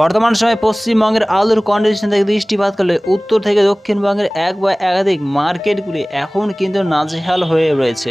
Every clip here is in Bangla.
বর্তমান সময়ে পশ্চিমবঙ্গের আলুর কন্ডিশন থেকে দৃষ্টিপাত করলে উত্তর থেকে দক্ষিণবঙ্গের এক বা একাধিক মার্কেটগুলি এখন কিন্তু নাজেহাল হয়ে রয়েছে।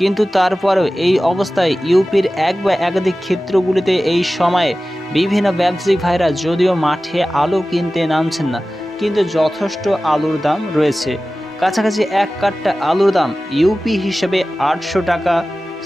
কিন্তু তারপরেও এই অবস্থায় ইউপির এক বা একাধিক ক্ষেত্রগুলিতে এই সময়ে বিভিন্ন ব্যবসায়িক ভাইরা যদিও মাঠে আলু কিনতে নামছেন না, কিন্তু যথেষ্ট আলুর দাম রয়েছে। কাছাকাছি এক কাঠটা আলুর দাম ইউপি হিসেবে আটশো টাকা,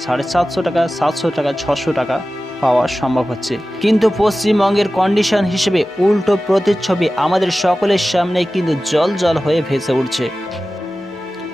সাড়ে সাতশো টাকা সাতশো টাকা, ছশো টাকা পাওয়া সম্ভব হচ্ছে। কিন্তু পশ্চিমবঙ্গের কন্ডিশন হিসেবে উল্টো প্রতিচ্ছবি আমাদের সকলের সামনে কিন্তু জল জল হয়ে ভেসে উঠছে।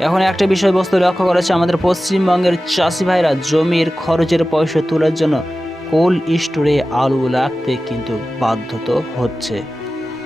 এখন একটা বিষয়বস্তু লক্ষ্য করেছে আমাদের পশ্চিমবঙ্গের চাষি ভাইরা জমির খরচের পয়সা তোলার জন্য কোল্ড স্টোরে আলু রাখতে কিন্তু বাধ্যত হচ্ছে।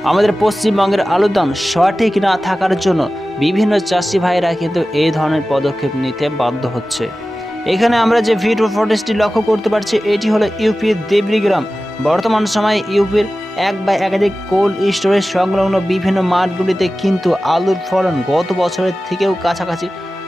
আমাদের পশ্চিমবঙ্গের আলুর দাম সঠিক না থাকার জন্য বিভিন্ন চাষি ভাইরা কিন্তু এই ধরনের পদক্ষেপ নিতে বাধ্য হচ্ছে। এখানে আমরা যে ভিডিও ফটেজটি লক্ষ্য করতে পারছি, এটি হলো ইউপির দেবরিগ্রাম। বর্তমান সময়ে ইউপির এক বা একাধিক কোল্ড স্টোরেজ সংলগ্ন বিভিন্ন মাঠগুলিতে কিন্তু আলুর ফলন গত বছরের থেকেও কাছাকাছি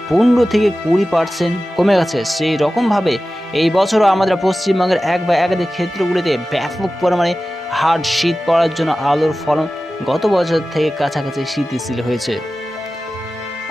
পনেরো থেকে কুড়ি পার্সেন্ট কমে গেছে। সেই রকমভাবে এই বছরও আমাদের পশ্চিমবঙ্গের এক বা একাধিক ক্ষেত্রগুলিতে ব্যাপক পরিমাণে হার্ড শীত পড়ার জন্য আলুর ফলন গত বছর থেকে কাছাকাছি শীতশীল হয়েছে।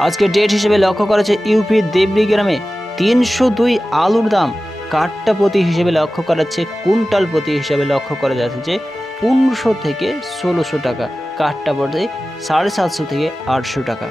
আজকে ডেট হিসেবে লক্ষ্য করেছে ইউপির দেবরি গ্রামে তিনশো দুই আলুর দাম কাঠটা প্রতি হিসেবে লক্ষ্য করা যাচ্ছে, কুইন্টাল প্রতি হিসেবে লক্ষ্য করা যাচ্ছে যে পনেরোশো থেকে ষোলোশো টাকা, কাঠটা প্রতি সাড়ে সাতশো থেকে আটশো টাকা।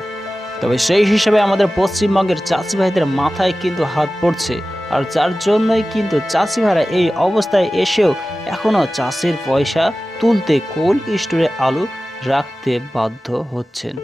তবে সেই হিসাবে আমাদের পশ্চিমবঙ্গের চাষি ভাইদের মাথায় কিন্তু হাত পড়ছে আর যার জন্যই কিন্তু চাষি ভাইরা এই অবস্থায় এসেও এখনও চাষের পয়সা তুলতে কোল্ড স্টোরে আলু রাখতে বাধ্য হচ্ছেন।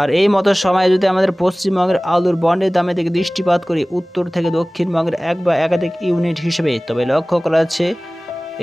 আর এই মতো সময়ে যদি আমাদের পশ্চিমবঙ্গের আলুর বন্ডের দামে দিকে দৃষ্টিপাত করি, উত্তর থেকে দক্ষিণবঙ্গের এক বা একাধিক ইউনিট হিসেবে, তবে লক্ষ্য করা যাচ্ছে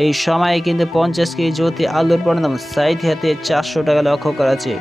এই সময়ে কিন্তু পঞ্চাশ কেজি জ্যোতি আলুর বন্ডের দাম সাইড হাতে চারশো টাকা লক্ষ্য করা আছে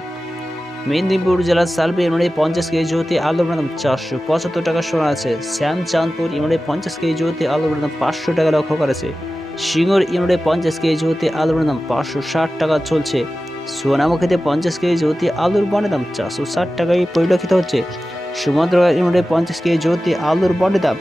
মেদিনীপুর জেলার সালবি ইউনিটে পঞ্চাশ কেজি জ্যোতি আলুর বন্ডের দাম চারশো পঁচাত্তর টাকা শোনা আছে শ্যামচাঁদপুর ইউনিটে পঞ্চাশ কেজি জ্যোতি আলুর বন্ডের দাম পাঁচশো টাকা লক্ষ্য করা আছে সিঙ্গুর ইউনিটে পঞ্চাশ কেজি জ্যোতি আলুর দাম পাঁচশো ষাট টাকা চলছে। সোনামুখীতে পঞ্চাশ কেজি জ্যোতি আলুর বনের দাম চারশো ষাট টাকায় পরিলক্ষিত হচ্ছে। সুমদ্রা ইউনিটে পঞ্চাশ কেজি জ্যোতি আলুর বনের দাম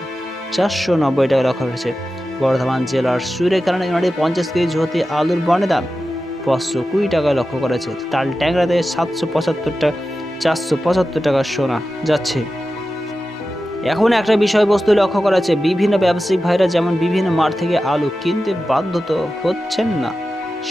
চারশো নব্বই টাকা লক্ষ্য করেছে। বর্ধমান জেলার সুরেকারণ ইউনিটে পঞ্চাশ কেজি জ্যোতি আলুর বনের দাম পাঁচশো কুড়ি টাকা লক্ষ্য করেছে। তাল ট্যাংরাতে সাতশো পঁচাত্তর টাকা চারশো পঁচাত্তর টাকা সোনা যাচ্ছে। এখন একটা বিষয়বস্তু লক্ষ্য করা যাচ্ছে বিভিন্ন ব্যবসায়িক ভাইরা যেমন বিভিন্ন মাঠ থেকে আলু কিনতে বাধ্য হচ্ছেন না,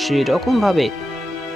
সেরকমভাবে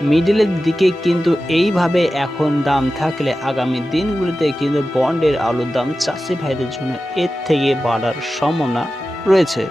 মিডিলের দিকে কিন্তু এইভাবে এখন দাম থাকলে আগামী দিনগুলিতে কিন্তু বন্ডের আলুর দাম চাষি ভাইদের জন্য এর থেকে বাড়ার সম্ভাবনা রয়েছে।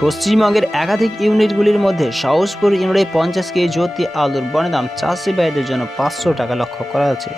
পশ্চিমবঙ্গের একাধিক ইউনিটগুলির মধ্যে সাহসপুর ইউনিটে পঞ্চাশ কেজি জ্যোতি আলুর বনের দাম চাষি ভাইদের জন্য পাঁচশো টাকা লক্ষ্য করা আছে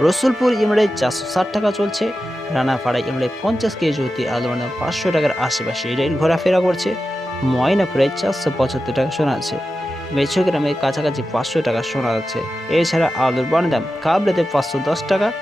রসুলপুর ইউনিটে চারশো ষাট টাকা চলছে। রানাপাড়া ইউনিটে পঞ্চাশ কেজি জ্যোতি আলুর বনের দাম পাঁচশো টাকার আশেপাশে রেল ঘোরাফেরা করছে। ময়নাপুরে চারশো পঁচাত্তর টাকা শোনা আছে মেছোগ্রামে কাছাকাছি পাঁচশো টাকা শোনা যাচ্ছে এছাড়া আলুর বনের দাম কাবলেতে পাঁচশো দশ টাকা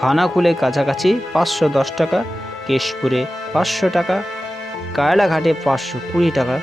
খানাকুলে কাছাকাছি পাঁচশো দশ টাকা, কেশপুরে পাঁচশো টাকা, কায়লাঘাটে পাঁচশো কুড়ি টাকা,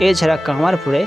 এছাড়া কামারপুরে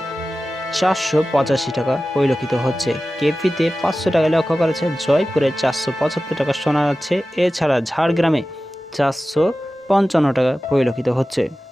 চারশো পঁচাশি টাকা পরিলক্ষিত হচ্ছে। কেপিতে পাঁচশো টাকা লক্ষ্য করেছে, জয়পুরে চারশো পঁচাত্তর টাকা শোনা যাচ্ছে এছাড়া ঝাড়গ্রামে চারশো পঞ্চান্ন টাকা পরিলক্ষিত হচ্ছে।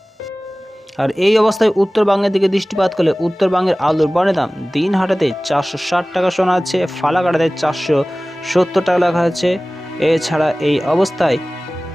আর এই অবস্থায় উত্তরবঙ্গের দিকে দৃষ্টিপাত করলে উত্তরবঙ্গের আলুর বনের দাম দিন হাটাতে চারশো ষাট টাকা শোনা যাচ্ছে ফালাকাটাতে চারশো সত্তর টাকা লেখা আছে। এছাড়া এই অবস্থায়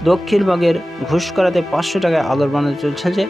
দক্ষিণবঙ্গের ঘুষকরাতে পাঁচশো টাকায় আলুর বনে চলছে।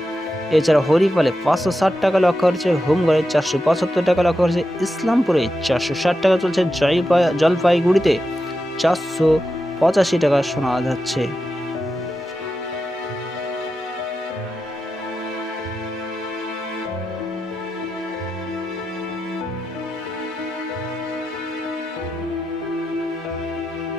এছাড়া হরিপালে পাঁচশো ষাট টাকা লক্ষ্য করেছে হোমগড়ে চারশো পঁচাত্তর টাকা লক্ষ্য করেছে ইসলামপুরে চারশো ষাট টাকা চলছে, জলপাই জলপাইগুড়িতে চারশো পঁচাশি টাকা শোনা যাচ্ছে।